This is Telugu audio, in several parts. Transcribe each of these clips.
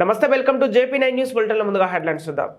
నమస్తే welcome to JP nine news బులెటిన్ల ముందుగా హెడ్లైన్స్ చూద్దాం.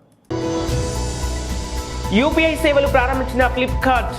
యూపీఐ సేవలు ప్రారంభించిన ఫ్లిప్కార్ట్.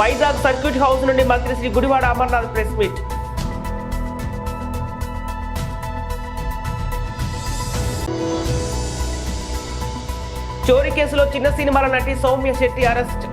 వైజాగ్ సర్క్యూట్ హౌస్ నుండి మంత్రి శ్రీ గుడివాడ అమర్నాథ్ ప్రెస్ మీట్. చోరీ కేసులో చిన్న సినిమాల నటి సౌమ్య శెట్టి అరెస్ట్.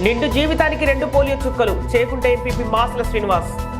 నిండు జీవితానికి రెండు పోలియో చుక్కలు. చేకుంట ఎంపీపీ మాసుల శ్రీనివాస్.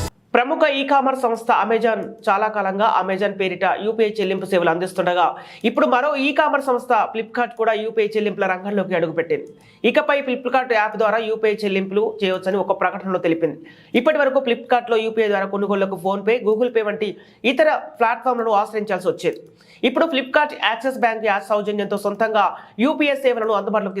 ప్రముఖ ఈ కామర్స్ సంస్థ అమెజాన్ చాలా కాలంగా అమెజాన్ పేరిట యూపీఐ చెల్లింపు సేవలు అందిస్తుండగా ఇప్పుడు మరో ఈ కామర్స్ సంస్థ ఫ్లిప్కార్ట్ కూడా యూపీఐ చెల్లింపుల రంగంలోకి అడుగుపెట్టింది. ఇకపై ఫ్లిప్కార్ట్ యాప్ ద్వారా యూపీఐ చెల్లింపులు చేయవచ్చని ఒక ప్రకటనలో తెలిపింది. ఇప్పటి వరకు ఫ్లిప్కార్ట్లో యూపీఐ ద్వారా కొనుగోళ్ళకు ఫోన్పే గూగుల్ పే వంటి ఇతర ప్లాట్ఫామ్లను ఆశ్రయించాల్సి వచ్చేది. ఇప్పుడు ఫ్లిప్కార్ట్ యాక్సిస్ బ్యాంక్ యాప్ సౌజన్యంతో సొంతంగా యూపీఐ సేవలను అందుబాటులోకి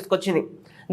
తీసుకొచ్చింది.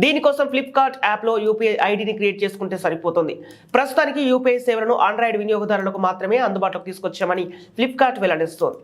దీనికోసం ఫ్లిప్కార్ట్ యాప్లో యూపీఐ ఐడిని క్రియేట్ చేసుకుంటే సరిపోతుంది. ప్రస్తుతానికి యూపీఐ సేవలను ఆండ్రాయిడ్ వినియోగదారులకు మాత్రమే అందుబాటులోకి తీసుకొచ్చామని ఫ్లిప్కార్ట్ వెల్లడిస్తోంది.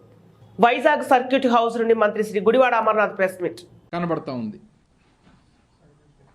వైజాగ్ సర్క్యూట్ హౌస్ నుండి మంత్రి శ్రీ గుడివాడ అమర్నాథ్ ప్రెస్ మీట్. కనబడతా ఉంది.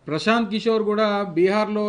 ప్రశాంత్ కిషోర్ కూడా బీహార్లో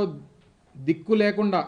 దిక్కు లేకుండా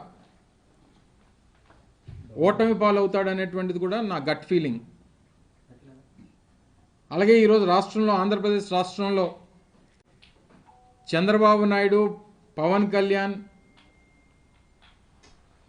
ఓటమి పాలవుతాడనేటువంటిది కూడా నా గట్ ఫీలింగ్. అలాగే ఈరోజు రాష్ట్రంలో ఆంధ్రప్రదేశ్ రాష్ట్రంలో చంద్రబాబు నాయుడు పవన్ కళ్యాణ్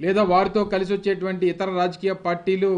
లేదా వారితో కలిసి వచ్చేటువంటి ఇతర రాజకీయ పార్టీలు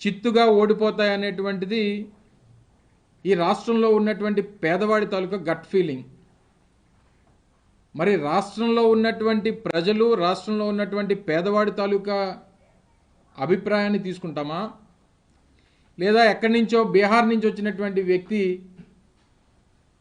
చిత్తుగా ఓడిపోతాయనేటువంటిది ఈ రాష్ట్రంలో ఉన్నటువంటి పేదవాడి తాలూకా గట్ ఫీలింగ్. మరి రాష్ట్రంలో ఉన్నటువంటి ప్రజలు రాష్ట్రంలో ఉన్నటువంటి పేదవాడి తాలూకా అభిప్రాయాన్ని తీసుకుంటామా? లేదా ఎక్కడి నుంచో బీహార్ నుంచి వచ్చినటువంటి వ్యక్తి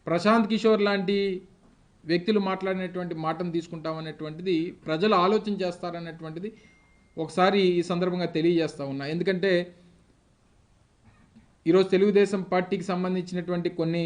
ప్రశాంత్ కిషోర్ లాంటి వ్యక్తులు మాట్లాడినటువంటి మాటను తీసుకుంటామనేటువంటిది ప్రజలు ఆలోచన చేస్తారనేటువంటిది ఒకసారి ఈ సందర్భంగా తెలియజేస్తూ ఉన్నా. ఎందుకంటే ఈరోజు తెలుగుదేశం పార్టీకి సంబంధించినటువంటి కొన్ని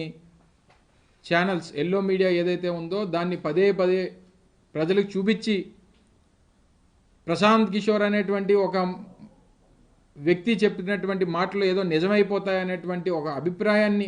ఛానల్స్ ఎల్లో మీడియా ఏదైతే ఉందో దాన్ని పదే పదే ప్రజలకు చూపించి ప్రశాంత్ కిషోర్ అనేటువంటి ఒక వ్యక్తి చెప్పినటువంటి మాటలు ఏదో నిజమైపోతాయనేటువంటి ఒక అభిప్రాయాన్ని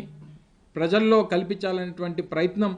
ప్రజల్లో కల్పించాలనేటువంటి ప్రయత్నం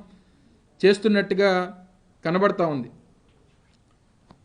చేస్తున్నట్టుగా కనబడతా ఉంది.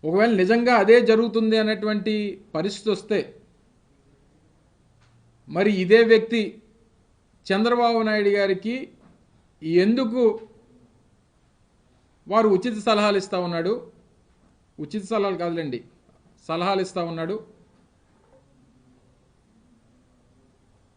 ఒకవేళ నిజంగా అదే జరుగుతుంది అనేటువంటి పరిస్థితి వస్తే మరి ఇదే వ్యక్తి చంద్రబాబు నాయుడు గారికి ఎందుకు వారు ఉచిత సలహాలు ఇస్తూ ఉన్నాడు? ఉచిత సలహాలు కాదులేండి సలహాలు ఇస్తూ ఉన్నాడు.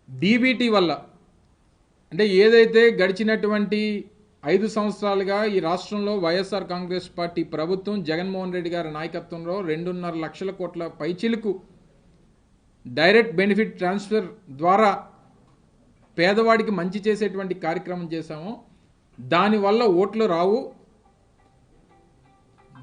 డీబీటీ వల్ల అంటే ఏదైతే గడిచినటువంటి ఐదు సంవత్సరాలుగా ఈ రాష్ట్రంలో వైఎస్ఆర్ కాంగ్రెస్ పార్టీ ప్రభుత్వం జగన్మోహన్ రెడ్డి గారి నాయకత్వంలో రెండున్నర లక్షల కోట్ల పైచిలకు డైరెక్ట్ బెనిఫిట్ ట్రాన్స్ఫర్ ద్వారా పేదవాడికి మంచి చేసేటువంటి కార్యక్రమం చేశాము. దానివల్ల ఓట్లు రావు.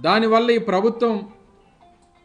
దానివల్ల ఈ ప్రభుత్వం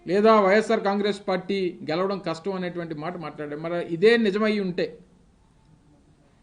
లేదా వైఎస్ఆర్ కాంగ్రెస్ పార్టీ గెలవడం కష్టం అనేటువంటి మాట మాట్లాడారు. మరి ఇదే నిజమై ఉంటే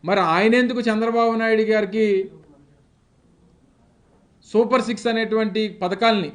మరి ఆయన ఎందుకు చంద్రబాబు నాయుడు గారికి సూపర్ సిక్స్ అనేటువంటి పథకాల్ని?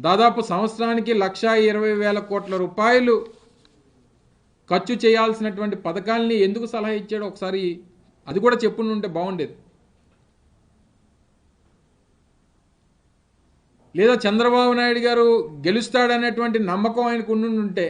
దాదాపు సంవత్సరానికి లక్షా ఇరవై వేల కోట్ల రూపాయలు ఖర్చు చేయాల్సినటువంటి పథకాల్ని ఎందుకు సలహా ఇచ్చాడో ఒకసారి అది కూడా చెప్పుండి ఉంటే బాగుండేది. లేదా చంద్రబాబు నాయుడు గారు గెలుస్తాడనేటువంటి నమ్మకం ఆయనకు ఉండుంటే ఉంటే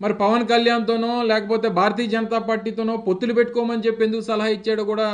మరి పవన్ కళ్యాణ్తోనో లేకపోతే భారతీయ జనతా పార్టీతోనో పొత్తులు పెట్టుకోమని చెప్పి ఎందుకు సలహా ఇచ్చాడో కూడా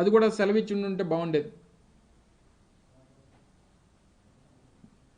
అది కూడా సెలవిచ్చి ఉంటే బాగుండేది.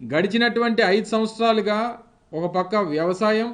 గడిచినటువంటి ఐదు సంవత్సరాలుగా ఒక పక్క వ్యవసాయం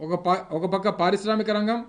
ఒక ప ఒక పక్క పారిశ్రామిక రంగం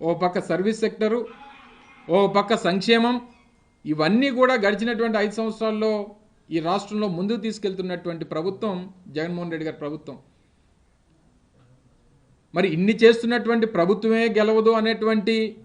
ఒక పక్క సర్వీస్ సెక్టరు ఒక పక్క సంక్షేమం ఇవన్నీ కూడా గడిచినటువంటి ఐదు సంవత్సరాల్లో ఈ రాష్ట్రంలో ముందుకు తీసుకెళ్తున్నటువంటి ప్రభుత్వం జగన్మోహన్ రెడ్డి గారి ప్రభుత్వం. మరి ఇన్ని చేస్తున్నటువంటి ప్రభుత్వమే గెలవదు అనేటువంటి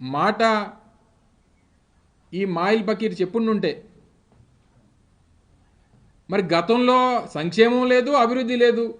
మాట ఈ మాయిల్ బకీర్ చెప్పుండుంటే. మరి గతంలో సంక్షేమం లేదు అభివృద్ధి లేదు.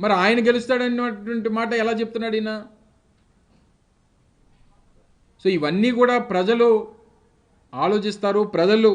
మరి ఆయన గెలుస్తాడన్నటువంటి మాట ఎలా చెప్తున్నాడు ఈయన? సో ఇవన్నీ కూడా ప్రజలు ఆలోచిస్తారు ప్రజలు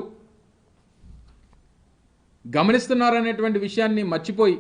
గమనిస్తున్నారనేటువంటి విషయాన్ని మర్చిపోయి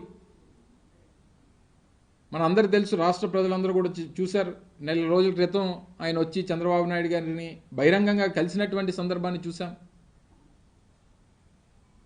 మన అందరికి తెలుసు రాష్ట్ర ప్రజలందరూ కూడా చూశారు. నెల రోజుల క్రితం ఆయన వచ్చి చంద్రబాబు నాయుడు గారిని బహిరంగంగా కలిసినటువంటి సందర్భాన్ని చూశాం.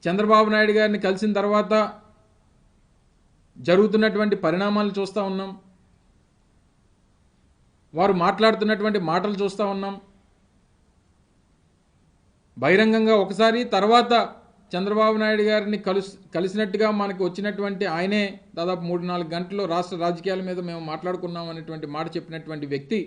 చంద్రబాబు నాయుడు గారిని కలిసిన తర్వాత జరుగుతున్నటువంటి పరిణామాలు చూస్తూ ఉన్నాం. వారు మాట్లాడుతున్నటువంటి మాటలు చూస్తూ ఉన్నాం. బహిరంగంగా ఒకసారి తర్వాత చంద్రబాబు నాయుడు గారిని కలుసు కలిసినట్టుగా మనకు వచ్చినటువంటి ఆయనే దాదాపు మూడు నాలుగు గంటల్లో రాష్ట్ర రాజకీయాల మీద మేము మాట్లాడుకున్నాం అనేటువంటి మాట చెప్పినటువంటి వ్యక్తి.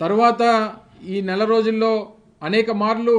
తరువాత ఈ నెల రోజుల్లో అనేక మార్లు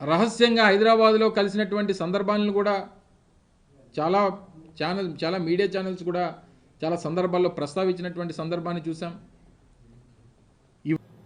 రహస్యంగా హైదరాబాద్లో కలిసినటువంటి సందర్భాలను కూడా చాలా ఛానల్ చాలా మీడియా ఛానల్స్ కూడా చాలా సందర్భాల్లో ప్రస్తావించినటువంటి సందర్భాన్ని చూసాం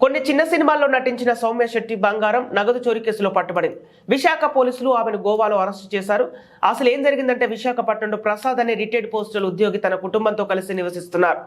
కొన్ని చిన్న సినిమాల్లో నటించిన సౌమ్య శెట్టి బంగారం నగదు చోరీ కేసులో పట్టుబడింది. విశాఖ పోలీసులు ఆమెను గోవాలో అరెస్టు చేశారు. అసలు ఏం జరిగిందంటే విశాఖపట్నంలో ప్రసాద్ అనే రిటైర్డ్ పోస్టల్ ఉద్యోగి తన కుటుంబంతో కలిసి నివసిస్తున్నారు.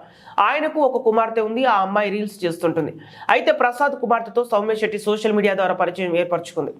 ఆయనకు ఒక కుమార్తె ఉంది ఆ అమ్మాయి రీల్స్ చేస్తుంటుంది. అయితే ప్రసాద్ కుమార్తెతో సౌమ్య శెట్టి సోషల్ మీడియా ద్వారా పరిచయం ఏర్పరచుకుంది.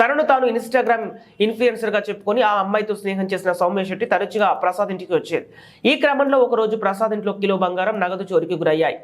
తనను తాను ఇన్స్టాగ్రామ్ ఇన్ఫ్లుయెన్సర్గా చెప్పుకొని ఆ అమ్మాయితో స్నేహం చేసిన సౌమ్య శెట్టి తరచుగా ప్రసాద్ ఇంటికి వచ్చేది. ఈ క్రమంలో ఒకరోజు ప్రసాద్ ఇంట్లో కిలో బంగారం నగదు చోరీకి గురయ్యాయి.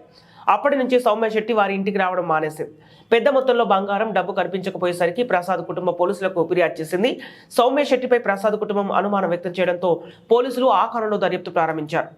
అప్పటి నుంచి సౌమ్య శెట్టి వారి ఇంటికి రావడం మానేసింది. పెద్ద మొత్తంలో బంగారం డబ్బు కనిపించకపోయేసరికి ప్రసాద్ కుటుంబ పోలీసులకు ఫిర్యాదు చేసింది. సౌమ్య శెట్టిపై ప్రసాద్ కుటుంబం అనుమానం వ్యక్తం చేయడంతో పోలీసులు ఆ దర్యాప్తు ప్రారంభించారు.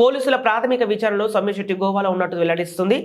పోలీసుల ప్రాథమిక విచారణలో సౌమ్య శెట్టి గోవాలో ఉన్నట్టు వెల్లడిస్తుంది.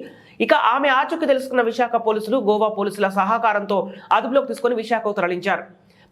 ఇక ఆమె ఆచూకీ తెలుసుకున్న విశాఖ పోలీసులు గోవా పోలీసుల సహకారంతో అదుపులోకి తీసుకుని విశాఖకు తరలించారు.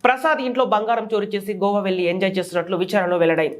ప్రసాద్ ఇంట్లో బంగారం చోరీ చేసి గోవా వెళ్ళి ఎంజాయ్ చేస్తున్నట్లు విచారణలో వెల్లడైంది.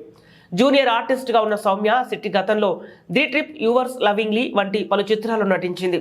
జూనియర్ ఆర్టిస్ట్గా ఉన్న సౌమ్య సిట్టి గతంలో ది ట్రిప్ యువర్స్ లవింగ్లీ వంటి పలు చిత్రాల్లో నటించింది.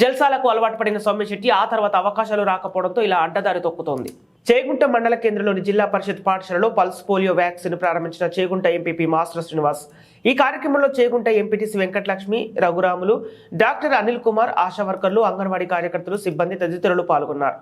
జల్సాలకు అలవాటు పడిన సౌమ్య శెట్టి ఆ తర్వాత అవకాశాలు రాకపోవడంతో ఇలా అడ్డదారి తొక్కుతోంది. చేగుంట మండల కేంద్రంలోని జిల్లా పరిషత్ పాఠశాలలో పల్స్ పోలియో వ్యాక్సిన్ ప్రారంభించిన చేగుంట ఎంపీపీ మాస్టర్ శ్రీనివాస్ ఈ కార్యక్రమంలో Chegunta MPTC Venkatalakshmi Raghuramulu doctor Anil Kumar ASHA వర్కర్లు అంగన్వాడీ కార్యకర్తలు సిబ్బంది తదితరులు పాల్గొన్నారు.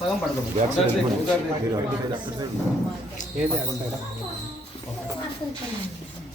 సగం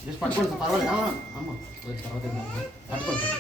జస్ట్ పట్టుకోండి సార్ పర్వాలేదు. అమ్మ. తర్వాత. పట్టుకోండి సార్.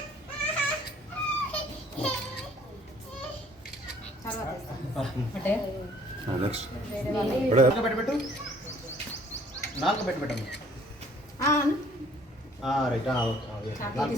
నాలుగు పెట్టి నాలుగు పెట్టి పెట్టమ్మా రైట్. నాలుగు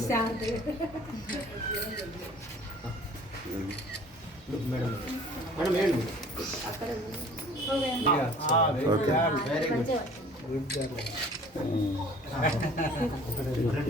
మేడం మేడం ఓకే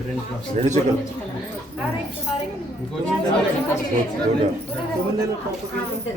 రెండు చికెన్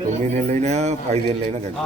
తొమ్మిది నెలలైనా ఐదేళ్ళైనా కానీ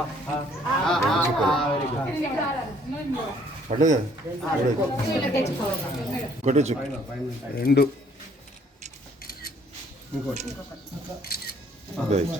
పడ్డదా ఒకటే చికెన్ రెండు. ఇంకోటి రైట్.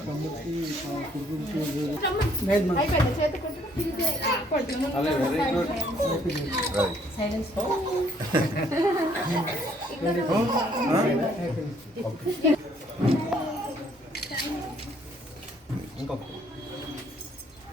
ఇంకొకటి నాలుగు పెట్టి చాక్లెట్ చూడు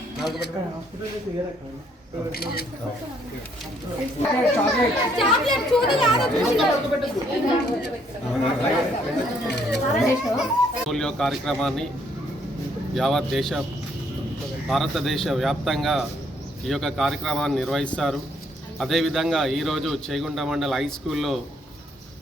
యాదో పోలియో కార్యక్రమాన్ని యావత్ దేశ భారతదేశ వ్యాప్తంగా ఈ యొక్క కార్యక్రమాన్ని నిర్వహిస్తారు. అదేవిధంగా ఈరోజు చేగుంట మండల హై స్కూల్లో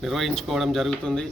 నిర్వహించుకోవడం జరుగుతుంది.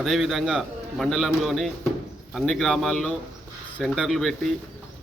అదేవిధంగా మండలంలోని అన్ని గ్రామాల్లో సెంటర్లు పెట్టి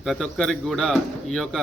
ప్రతి ఒక్కరికి కూడా ఈ యొక్క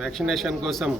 వ్యాక్సినేషన్ కోసం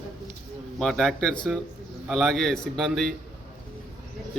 మా డాక్టర్స్ అలాగే సిబ్బంది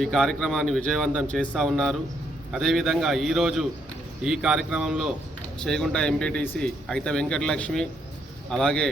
ఈ కార్యక్రమాన్ని విజయవంతం చేస్తూ ఉన్నారు. అదేవిధంగా ఈరోజు ఈ కార్యక్రమంలో చేగుంట ఎంపీటీసీ అయిత వెంకటలక్ష్మి అలాగే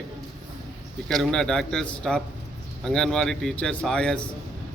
ఇక్కడ ఉన్న డాక్టర్స్ స్టాఫ్ అంగన్వాడీ టీచర్స్ ఆయస్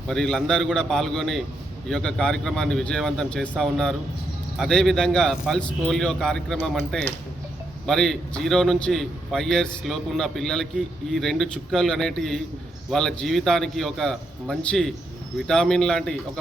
మరి వీళ్ళందరూ కూడా పాల్గొని ఈ యొక్క కార్యక్రమాన్ని విజయవంతం చేస్తూ ఉన్నారు. అదేవిధంగా పల్స్ పోలియో కార్యక్రమం అంటే మరి జీరో నుంచి ఫైవ్ ఇయర్స్ లోపు ఉన్న పిల్లలకి ఈ రెండు చుక్కలు అనేటివి వాళ్ళ జీవితానికి ఒక మంచి విటామిన్ లాంటి ఒక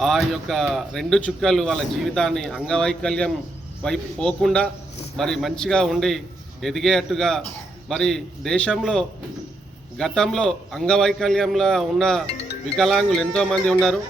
ఆ యొక్క రెండు చుక్కలు వాళ్ళ జీవితాన్ని అంగవైకల్యం వైపు పోకుండా మరి మంచిగా ఉండి ఎదిగేట్టుగా మరి దేశంలో గతంలో అంగవైకల్యంలో ఉన్న వికలాంగులు ఎంతోమంది ఉన్నారు.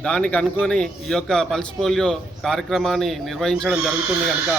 దానికి అనుకొని ఈ యొక్క పల్స్ పోలియో కార్యక్రమాన్ని నిర్వహించడం జరుగుతుంది కనుక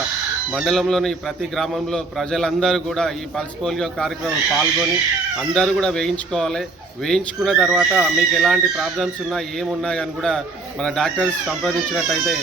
మండలంలోని ప్రతి గ్రామంలో ప్రజలందరూ కూడా ఈ పల్స్ పోలియో కార్యక్రమం పాల్గొని అందరూ కూడా వేయించుకోవాలి. వేయించుకున్న తర్వాత మీకు ఎలాంటి ప్రాబ్లమ్స్ ఉన్నా ఏమున్నా కానీ కూడా మన డాక్టర్స్ సంప్రదించినట్టయితే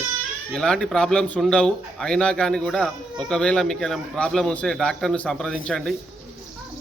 ఎలాంటి ప్రాబ్లమ్స్ ఉండవు. అయినా కానీ కూడా ఒకవేళ మీకు ఏమైనా ప్రాబ్లం వస్తే డాక్టర్ను సంప్రదించండి.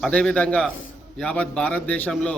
అదేవిధంగా యావత్ భారతదేశంలో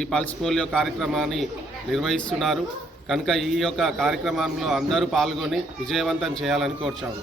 ఈ పల్స్ పోలియో కార్యక్రమాన్ని నిర్వహిస్తున్నారు. కనుక ఈ యొక్క కార్యక్రమంలో అందరూ పాల్గొని విజయవంతం చేయాలని కోరుచాము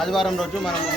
ఆదివారం రోజు మనము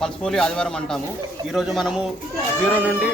పల్స్ పోలియో ఆదివారం అంటాము. ఈరోజు మనము జీరో నుండి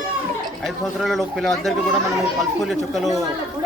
ఐదు సంవత్సరాల లోపు పిల్లలందరికీ కూడా మనము పల్స్ పోలియో చుక్కలు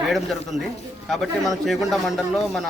వేయడం జరుగుతుంది. కాబట్టి మనం చేగుంట మండలంలో మన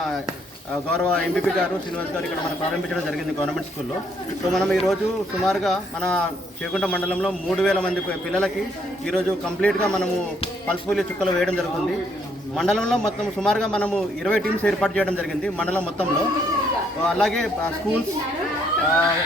గౌరవ ఎంపీపీ గారు శ్రీనివాస్ గారు ఇక్కడ మనం ప్రారంభించడం జరిగింది గవర్నమెంట్ స్కూల్లో. సో మనం ఈరోజు సుమారుగా మన చేకుంట మండలంలో మూడు వేల మంది పిల్లలకి ఈరోజు కంప్లీట్గా మనము పల్స్ పోలియో చుక్కలు వేయడం జరుగుతుంది. మండలంలో మొత్తం సుమారుగా మనము ఇరవై టీమ్స్ ఏర్పాటు చేయడం జరిగింది మండలం మొత్తంలో. అలాగే స్కూల్స్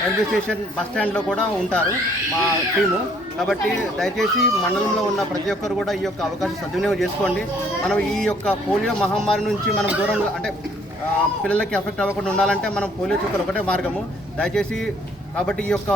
రైల్వే స్టేషన్ బస్ స్టాండ్లో కూడా ఉంటారు మా టీము కాబట్టి దయచేసి మండలంలో ఉన్న ప్రతి ఒక్కరు కూడా ఈ యొక్క అవకాశం సద్వినియోగం చేసుకోండి. మనం ఈ యొక్క పోలియో మహమ్మారి నుంచి మనం దూరంగా అంటే పిల్లలకి ఎఫెక్ట్ అవ్వకుండా ఉండాలంటే మనం పోలియో చుక్కలు ఒకటే మార్గము. దయచేసి కాబట్టి ఈ యొక్క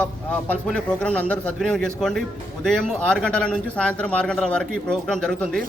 పల్స్ పోలియో ప్రోగ్రామ్ను అందరూ సద్వినియోగం చేసుకోండి. ఉదయం ఆరు గంటల నుంచి సాయంత్రం ఆరు గంటల వరకు ఈ ప్రోగ్రామ్ జరుగుతుంది.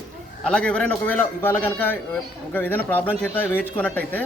అలాగే ఎవరైనా ఒకవేళ ఇవాళ కనుక ఒక ఏదైనా ప్రాబ్లం చేత వేయించుకున్నట్టయితే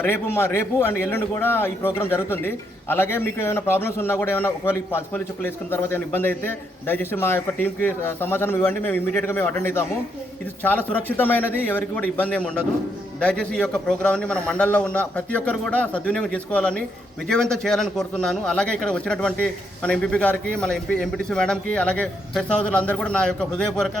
రేపు మా రేపు అండ్ ఎల్లుండి కూడా ఈ ప్రోగ్రామ్ జరుగుతుంది. అలాగే మీకు ఏమైనా ప్రాబ్లమ్స్ ఉన్నా కూడా ఏమైనా ఒకవేళ ఈ పల్స్ చుక్కలు వేసుకున్న తర్వాత ఏమైనా ఇబ్బంది అయితే దయచేసి మా యొక్క టీంకి సమాచారం ఇవ్వండి. మేము ఇమీడియట్గా మేము అటెండ్ అవుతాము. ఇది చాలా సురక్షితమైనది. ఎవరికి కూడా ఇబ్బంది ఏమి ఉండదు. దయచేసి ఈ యొక్క ప్రోగ్రామ్ని మన మండలంలో ఉన్న ప్రతి ఒక్కరు కూడా సద్వినియోగం చేసుకోవాలని విజయవంతం చేయాలని కోరుతున్నాను. అలాగే ఇక్కడ వచ్చినటువంటి మన ఎంపీపీ గారికి మన ఎంపీ ఎంపీటీసీ మేడంకి అలాగే ప్రెస్ హౌజర్లు కూడా నా యొక్క హృదయపూర్వక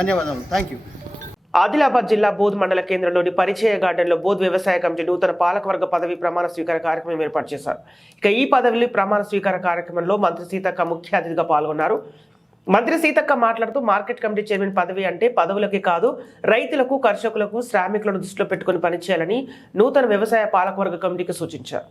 ధన్యవాదాలు థ్యాంక్ యూ ఆదిలాబాద్ జిల్లా బోధ్ మండల కేంద్రంలోని పరిచయ గార్డెన్లో బోధ్ వ్యవసాయ కమిటీ నూతన పాలకవర్గ పదవి ప్రమాణ స్వీకార కార్యక్రమం ఏర్పాటు చేశారు. ఇక ఈ పదవిని ప్రమాణ స్వీకార కార్యక్రమంలో మంత్రి సీతక్క ముఖ్య అతిథిగా పాల్గొన్నారు. మంత్రి సీతక్క మాట్లాడుతూ మార్కెట్ కమిటీ చైర్మన్ పదవి అంటే పదవులకి కాదు రైతులకు కర్షకులకు శ్రామికులను దృష్టిలో పెట్టుకుని పనిచేయాలని నూతన వ్యవసాయ పాలకవర్గ కమిటీకి సూచించారు.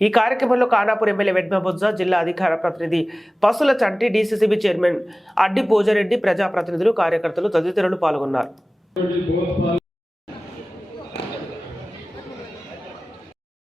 ఈ కార్యక్రమంలో ఖానాపూర్ ఎమ్మెల్యే వెడ్మబొజ్జ జిల్లా అధికార ప్రతినిధి పసుల చంటి డీసీసీబీ చైర్మన్ అడ్డి భోజరెడ్డి ప్రజాప్రతినిధులు కార్యకర్తలు తదితరులు పాల్గొన్నారు.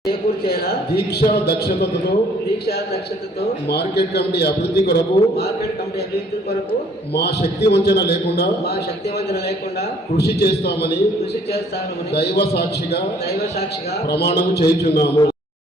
చేకూర్చేలా దీక్ష దక్షతతో దీక్ష దక్షతతో మార్కెట్ కమిటీ అభివృద్ధి కొరకు మార్కెట్ కమిటీ అభివృద్ధి కొరకు మా శక్తి వంచన లేకుండా మా శక్తివంచన లేకుండా కృషి చేస్తామని కృషి చేస్తామని దైవ సాక్షిగా దైవ సాక్షిగా ప్రమాణం చేయుచున్నాము.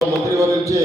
మంత్రివర్యులచే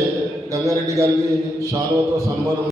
గంగారెడ్డి గారికి శాలువతో సన్మానం.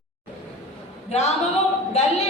గ్రామము గల్లీ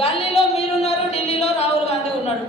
గల్లీలో మీరున్నారు ఢిల్లీలో రాహుల్ గాంధీ ఉన్నాడు.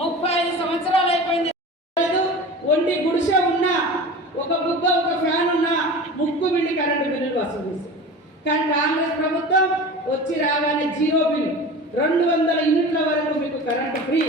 ముప్పై ఐదు సంవత్సరాలు అయిపోయింది. లేదు, ఒంటి గుడిసె ఉన్నా ఒక బుగ్గ ఒక ఫ్యాన్ ఉన్నా ముక్కు పిండి కరెంటు బిల్లులు వసూలు కానీ కాంగ్రెస్ ప్రభుత్వం వచ్చి రాగానే జీరో బిల్ రెండు వందల యూనిట్ల వరకు మీకు కరెంటు ఫ్రీ.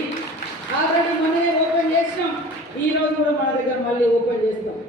ఆల్రెడీ మనమే ఓపెన్ చేసినాం. ఈ రోజు కూడా మన దగ్గర మళ్ళీ ఓపెన్ చేస్తాం.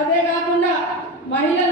అదే కాకుండా మహిళలు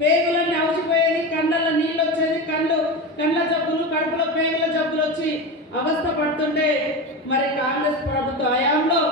పేగులన్నీ అవసిపోయేది కళ్ళల్లో నీళ్ళు వచ్చేది కళ్ళు కండ్ల జబ్బులు కడుపులో పేగుల జబ్బులు వచ్చి అవస్థ పడుతుంటే మరి కాంగ్రెస్ ప్రభుత్వ హయాంలో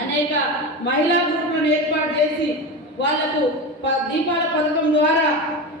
అనేక మహిళా గ్రూపులను ఏర్పాటు చేసి వాళ్ళకు ప- దీపాల పథకం ద్వారా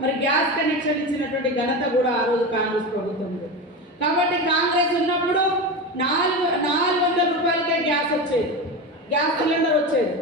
మరి గ్యాస్ కనెక్షన్ ఇచ్చినటువంటి ఘనత కూడా ఆ రోజు కాంగ్రెస్ ప్రభుత్వం కాబట్టి కాంగ్రెస్ ఉన్నప్పుడు నాలుగు నాలుగు వందల రూపాయలకే గ్యాస్ వచ్చేది. గ్యాస్ సిలిండర్ వచ్చేది.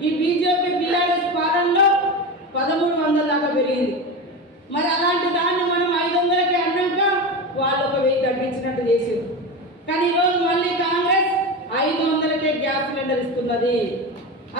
ఈ బీజేపీ బీఆర్ఎస్ పాలనలో పదమూడు వందల దాకా పెరిగింది. మరి అలాంటి దాన్ని మనం ఐదు వందలకి అన్నాక వాళ్ళు ఒక వెయ్యి తగ్గించినట్టు చేసారు కానీ ఈరోజు మళ్ళీ కాంగ్రెస్ ఐదు వందలకే గ్యాస్ సిలిండర్ ఇస్తున్నది.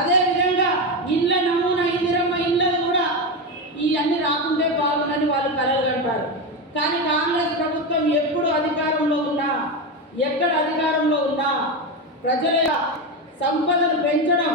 అదే విధంగా ఇళ్ళ నమూనా ఇందిరమ్మ ఇళ్ళలో కూడా ఈ అన్ని రాకుంటే బాగుందని వాళ్ళు కలలు కంటారు కానీ కాంగ్రెస్ ప్రభుత్వం ఎప్పుడు అధికారంలో ఉన్నా ఎక్కడ అధికారంలో ఉన్నా ప్రజల సంపదను పెంచడం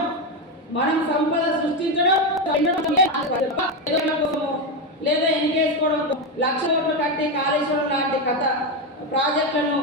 మనం సంపద సృష్టించడం లేదా ఎన్నికేసుకోవడం లక్ష కోట్లు కట్టే కాళేశ్వరం లాంటి కథ ప్రాజెక్టులను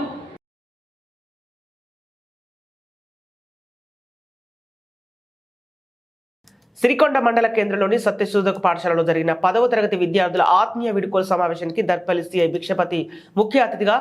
సిరికొండ మండల కేంద్రంలోని సత్యశోధక పాఠశాలలో జరిగిన పదవ తరగతి విద్యార్థుల ఆత్మీయ విడుకోలు సమావేశానికి దర్పల్లి సిఐ భిక్షపతి ముఖ్య అతిథిగా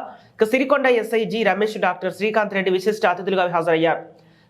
Sirikonda SI G Ramesh doctor Srikanth Reddy విశిష్ట అతిథులుగా హాజరయ్యారు.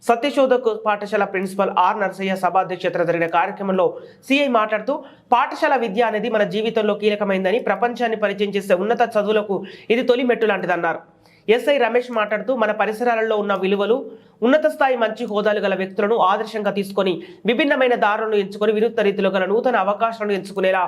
సత్యశోధక్ పాఠశాల ప్రిన్సిపల్ ఆర్ నరసయ్య సభాధ్యక్షతన జరిగిన కార్యక్రమంలో సిఐ మాట్లాడుతూ పాఠశాల విద్య అనేది మన జీవితంలో కీలకమైందని ప్రపంచాన్ని పరిచయం చేసే ఉన్నత చదువులకు ఇది తొలి మెట్టు లాంటిదన్నారు ఎస్ఐ రమేష్ మాట్లాడుతూ మన పరిసరాలలో ఉన్న విలువలు ఉన్నత స్థాయి మంచి హోదాలు గల వ్యక్తులను ఆదర్శంగా తీసుకొని విభిన్నమైన దారులను ఎంచుకొని వినూత్న రీతిలో గల నూతన అవకాశాలను ఎంచుకునేలా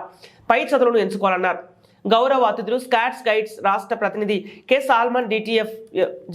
పై చదువులను ఎంచుకోవాలన్నారు. గౌరవ అతిథులు స్కాట్స్ గైడ్స్ రాష్ట్ర ప్రతినిధి కె. సాల్మన్ డిటిఎఫ్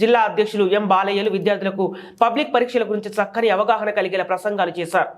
జిల్లా అధ్యక్షులు ఎం. బాలయ్యలు విద్యార్థులకు పబ్లిక్ పరీక్షల గురించి చక్కని అవగాహన కలిగేలా ప్రసంగాలు చేశారు.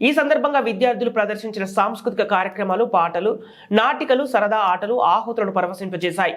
ఈ సందర్భంగా విద్యార్థులు ప్రదర్శించిన సాంస్కృతిక కార్యక్రమాలు పాటలు నాటికలు సరదా ఆటలు ఆహుతులను పరవశింపజేశాయి.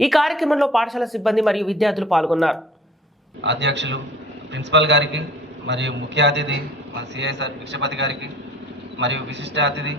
ఈ కార్యక్రమంలో పాఠశాల సిబ్బంది మరియు విద్యార్థులు పాల్గొన్నారు. అధ్యక్షులు ప్రిన్సిపల్ గారికి మరియు ముఖ్య అతిథి మన సిఐ సార్ గారికి మరియు విశిష్ట అతిథి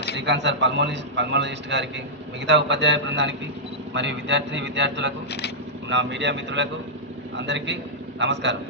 శ్రీకాంత్ సార్ పల్మోలి పల్మోలజిస్ట్ గారికి మిగతా ఉపాధ్యాయ బృందానికి మరియు విద్యార్థిని విద్యార్థులకు నా మీడియా మిత్రులకు అందరికీ నమస్కారం.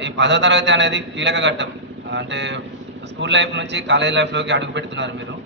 ఈ పదో తరగతి అనేది కీలక ఘట్టం. అంటే స్కూల్ లైఫ్ నుంచి కాలేజ్ లైఫ్లోకి అడుగు పెడుతున్నారు మీరు.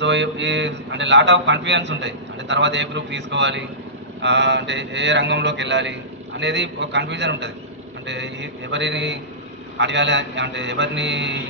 సో ఈ- అంటే లాట్ ఆఫ్ కన్ఫ్యూజన్స్ ఉంటాయి. అంటే తర్వాత ఏ గ్రూప్ తీసుకోవాలి? అంటే ఏ రంగంలోకి వెళ్ళాలి? అనేది ఒక కన్ఫ్యూజన్ ఉంటుంది. అంటే ఎవరిని అడగాలి? అంటే ఎవరిని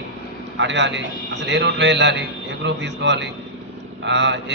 అడగాలి అసలు ఏ రూట్లో వెళ్ళాలి ఏ గ్రూప్ తీసుకోవాలి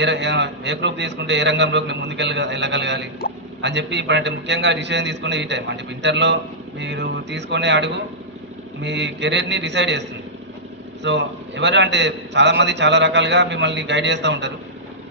ఏ ర- ఏ గ్రూప్ తీసుకుంటే ఏ రంగంలోకి నేను ముందుకెళ్ళ వెళ్ళగలగాలి అని చెప్పి ఇప్పుడు అంటే ముఖ్యంగా డిసిజన్ తీసుకునే ఈ టైం. అంటే ఇంటర్లో మీరు తీసుకునే అడుగు మీ కెరీర్ని డిసైడ్ చేస్తుంది. సో ఎవరు అంటే చాలామంది చాలా రకాలుగా మిమ్మల్ని గైడ్ చేస్తూ ఉంటారు.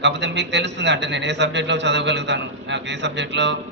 కాకపోతే మీకు తెలుస్తుంది అంటే నేను ఏ సబ్జెక్ట్లో చదవగలుగుతాను నాకు ఏ సబ్జెక్ట్లో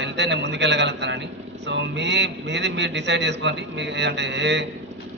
వెళ్తే నేను ముందుకెళ్ళగలుగుతానని. సో మీ మీది మీరు డిసైడ్ చేసుకోండి. మీ అంటే ఏ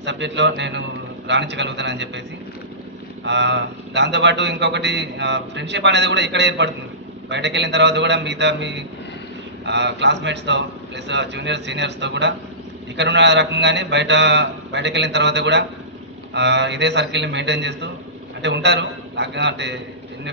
సబ్జెక్ట్లో నేను రాణించగలుగుతానని చెప్పేసి. దాంతోపాటు ఇంకొకటి ఫ్రెండ్షిప్ అనేది కూడా ఇక్కడే ఏర్పడుతుంది. బయటకు వెళ్ళిన తర్వాత కూడా మిగతా మీ క్లాస్మేట్స్తో ప్లస్ జూనియర్ సీనియర్స్తో కూడా ఇక్కడ ఉన్న రకంగానే బయట బయటకు వెళ్ళిన తర్వాత కూడా ఇదే సర్కిల్ని మెయింటైన్ చేస్తూ అంటే ఉంటారు. నాకు అంటే ఎన్ని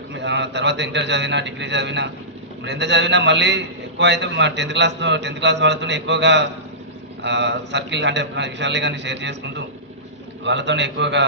తర్వాత ఇంటర్ చదివినా డిగ్రీ చదివినా మరి ఎంత చదివినా మళ్ళీ ఎక్కువ అయితే మా టెన్త్ క్లాస్తో టెన్త్ క్లాస్ వాళ్ళతో ఎక్కువగా సర్కిల్ అంటే విషయాలే కానీ షేర్ చేసుకుంటూ వాళ్ళతోనే ఎక్కువగా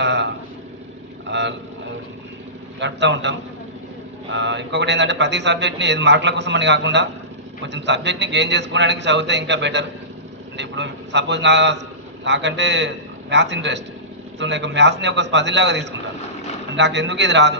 గడుపుతూ ఉంటాం. ఇంకొకటి ఏంటంటే ప్రతి సబ్జెక్ట్ని ఏది మార్కుల కోసం అని కాకుండా కొంచెం సబ్జెక్ట్ని గెయిన్ చేసుకోవడానికి చదివితే ఇంకా బెటర్ అంటే ఇప్పుడు సపోజ్ నా నాకంటే మ్యాథ్స్ ఇంట్రెస్ట్ సో నాకు మ్యాథ్స్ని ఒక పజిల్ లాగా తీసుకుంటాను నాకు ఎందుకు ఇది రాదు?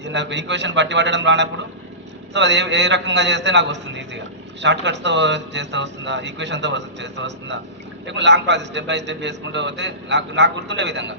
ఇది నాకు ఈక్వేషన్ బట్టి పట్టడం రానప్పుడు. సో అది ఏ రకంగా చేస్తే నాకు వస్తుంది. షార్ట్ కట్స్తో చేస్తూ వస్తుందా? ఈక్వేషన్తో చేస్తూ వస్తుందా? లేకుంటే long process step by step చేసుకుంటూ పోతే నాకు నాకు గుర్తుండే విధంగా.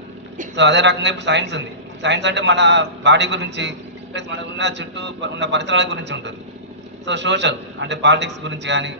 సో అదే రకంగా ఇప్పుడు సైన్స్ ఉంది. సైన్స్ అంటే మన బాడీ గురించి ప్లస్ మనకు ఉన్న చుట్టూ ఉన్న పరిసరాల గురించి ఉంటుంది. సో సోషల్ అంటే పాలిటిక్స్ గురించి కానీ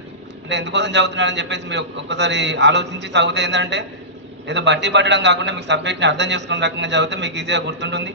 అంటే ఎందుకోసం చదువుతున్నానని చెప్పేసి మీరు ఒక్కసారి ఆలోచించి చదివితే ఏంటంటే ఏదో బట్టి పట్టడం కాకుండా మీకు సబ్జెక్ట్ని అర్థం చేసుకునే రకంగా చదివితే మీకు ఈజీగా గుర్తుంటుంది.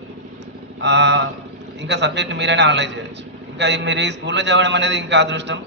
ఇంకా సబ్జెక్ట్ని మీరైనా అనలైజ్ చేయొచ్చు. ఇంకా మీరు ఈ స్కూల్లో చదవడం అనేది ఇంకా అదృష్టం.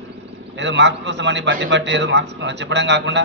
ఏదో మార్క్స్ కోసం అని బట్టి బట్టి ఏదో మార్క్స్ చెప్పడం కాకుండా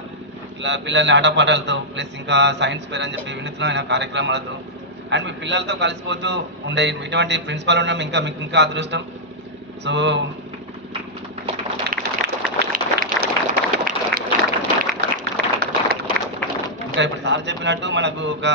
ఇలా పిల్లల్ని ఆటపాటలతో ప్లస్ ఇంకా సైన్స్ పేరు అని చెప్పి వినూత్నమైన కార్యక్రమాలతో అండ్ మీ పిల్లలతో కలిసిపోతూ ఉండే ఇటువంటి ప్రిన్సిపల్ ఉండడం ఇంకా మీకు ఇంకా అదృష్టం. సో ఇంకా ఇప్పుడు సార్ చెప్పినట్టు మనకు ఒక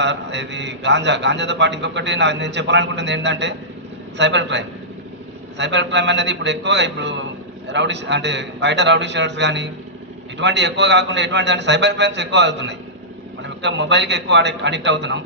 ఇది గాంజా గాంజాతో పాటు ఇంకొకటి నా నేను చెప్పాలనుకుంటుంది ఏంటంటే సైబర్ క్రైమ్ సైబర్ క్రైమ్ అనేది ఇప్పుడు ఎక్కువగా ఇప్పుడు రౌడీ అంటే బయట రౌడీ షీటర్స్ కానీ ఇటువంటి ఎక్కువ కాకుండా ఎటువంటి అంటే సైబర్ క్రైమ్స్ ఎక్కువ అవుతున్నాయి. మనం ఎక్కువ మొబైల్కి ఎక్కువ అడిక్ట్ అడిక్ట్ అవుతున్నాం.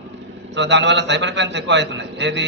సో దానివల్ల సైబర్ క్రైమ్స్ ఎక్కువ అవుతున్నాయి. ఏది?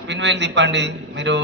స్పిన్ వీల్ తిప్పండి. మీరు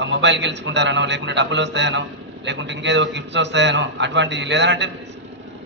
ఆ మొబైల్ గెలుచుకుంటారనో లేకుంటే డబ్బులు వస్తాయనో లేకుంటే ఇంకేదో గిఫ్ట్స్ వస్తాయనో అటువంటి లేదంటే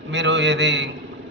మీరు ఏది?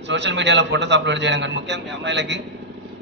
సోషల్ మీడియాలో ఫొటోస్ అప్లోడ్ చేయడం కానీ ముఖ్యంగా మీ అమ్మాయిలకి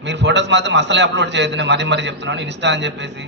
మీరు ఫొటోస్ మాత్రం అస్సలే అప్లోడ్ చేయొద్దు నేను మరీ మరీ చెప్తున్నాను. ఇన్స్టా అని చెప్పేసి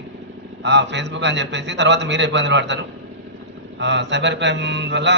ఫేస్బుక్ అని చెప్పేసి తర్వాత మీరే ఇబ్బందులు పడతారు. సైబర్ క్రైమ్ వల్ల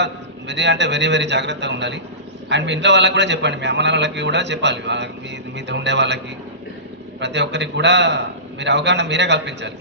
వెరీ అంటే వెరీ వెరీ జాగ్రత్తగా ఉండాలి. అండ్ మీ ఇంట్లో వాళ్ళకి కూడా చెప్పండి. మీ అమ్మ వాళ్ళకి కూడా చెప్పాలి. వాళ్ళకి మీ మీతో ఉండే వాళ్ళకి. ప్రతి ఒక్కరికి కూడా మీరు అవగాహన మీరే కల్పించాలి.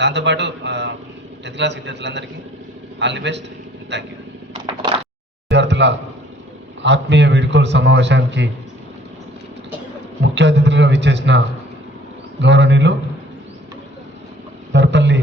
దాంతోపాటు టెన్త్ క్లాస్ విద్యార్థులందరికీ all the best. Thank you విద్యార్థుల ఆత్మీయ వీడ్కోలు సమావేశానికి ముఖ్య అతిథులుగా విచ్చేసిన గౌరవనీయులు Darpally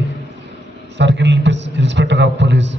circle inspector of police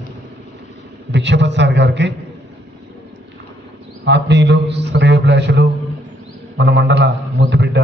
Bhikshapath sir గారికి ఆత్మీయులు శ్రేయభిలాషులు మన మండల ముద్దుబిడ్డ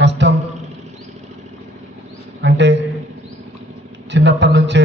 కష్టం అంటే చిన్నప్పటి నుంచే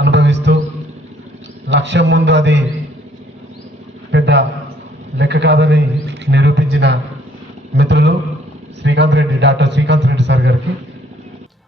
అనుభవిస్తూ లక్ష్యం ముందు అది పెద్ద లెక్క కాదని నిరూపించిన మిత్రులు శ్రీకాంత్ రెడ్డి డాక్టర్ శ్రీకాంత్ రెడ్డి సార్ గారికి.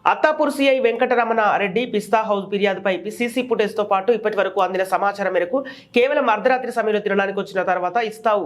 అత్తాపూర్ సిఐ వెంకటరమణ రెడ్డి పిస్తా హౌస్ ఫిర్యాదుపై సీసీ ఫుటేజ్తో పాటు ఇప్పటి వరకు అందిన సమాచారం మేరకు కేవలం అర్ధరాత్రి సమయంలో తినడానికి వచ్చిన తర్వాత ఇస్తావు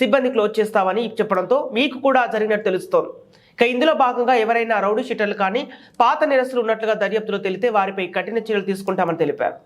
సిబ్బంది క్లోజ్ చేస్తామని చెప్పడంతో మీకు కూడా జరిగినట్టు తెలుస్తోంది. ఇక ఇందులో భాగంగా ఎవరైనా రౌడీ షీటర్లు కానీ పాత నిరస్తులు ఉన్నట్లుగా దర్యాప్తులో తెలితే వారిపై కఠిన చర్యలు తీసుకుంటామని తెలిపారు.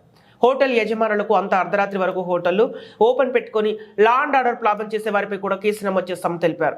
హోటల్ యజమానులకు అంత అర్ధరాత్రి వరకు హోటళ్ళు ఓపెన్ పెట్టుకొని లాండ్ ఆర్డర్ ప్రాబ్లం చేసే వారిపై కూడా కేసు నమోదు చేస్తామని తెలిపారు.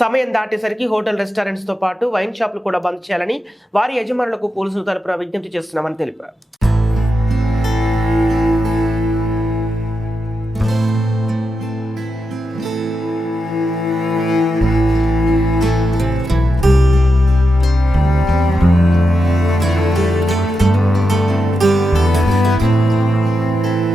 సమయం దాటేసరికి హోటల్ రెస్టారెంట్స్తో పాటు వైన్ షాపులు కూడా బంద్ చేయాలని వారి యజమానులకు పోలీసులు తరపున విజ్ఞప్తి చేస్తున్నామని తెలిపారు.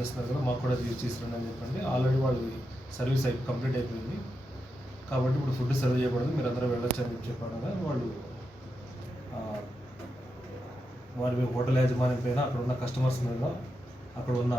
చేస్తున్నారు కదా మాకు కూడా తీసి తీసుకురండి అని చెప్పండి. ఆల్రెడీ వాళ్ళు సర్వీస్ అయి కంప్లీట్ అయిపోయింది. కాబట్టి ఇప్పుడు ఫుడ్ సర్వ్ చేయబడదు మీరు అందరూ వెళ్ళొచ్చు అని కదా వాళ్ళు ఆ, వారి హోటల్ యాజమాన్యం పైన అక్కడ ఉన్న కస్టమర్స్ మీద అక్కడ ఉన్న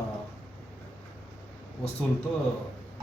వస్తువులతో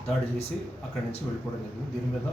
దాడి చేసి అక్కడి నుంచి వెళ్ళిపోవడం జరిగింది. దీని మీద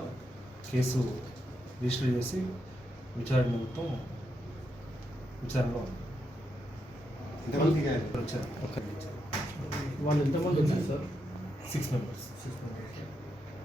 కేసు రిజిస్టర్ చేసి విచారణ నిమిత్తం విచారణలో ఉంది. వాళ్ళు ఎంతమంది వచ్చారు సార్? సిక్స్ మెంబర్స్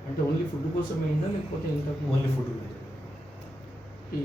అంటే ఓన్లీ ఫుడ్ కోసం అయిందా లేకపోతే ఇంకా ఓన్లీ ఫుడ్ ఈ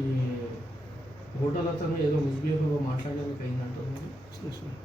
హోటల్ అతను ఏదో మిస్బిహేవ్గా మాట్లాడడానికి అయిందంటుంది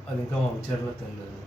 అది ఇంకా మా విచారణలో తెలియదు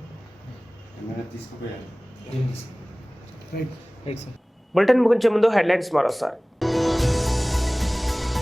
ఏమైనా తీసుకుపోయాను ఏం తీసుకు బులెటిన్ ముగించే ముందు హెడ్లైన్స్ మరోసారి.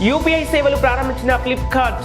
యూపీఐ సేవలు ప్రారంభించిన ఫ్లిప్కార్ట్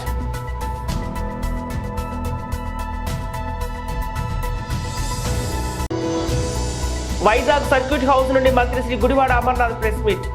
వైజాగ్ సర్క్యూట్ హౌస్ నుండి మంత్రి శ్రీ గుడివాడ అమర్నాథ్ ప్రెస్ మీట్.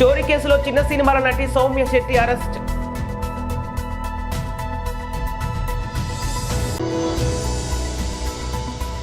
చోరీ కేసులో చిన్న సినిమాల నటి సౌమ్య శెట్టి అరెస్ట్.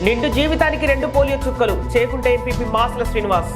నిండు జీవితానికి రెండు పోలియో చుక్కలు చేకుంటే ఎంపీపీ మాసుల శ్రీనివాస్.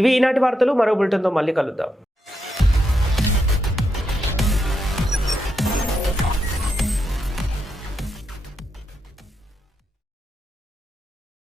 ఇవి ఈనాటి వార్తలు మరో బులెటిన్తో మళ్ళీ కలుద్దాం.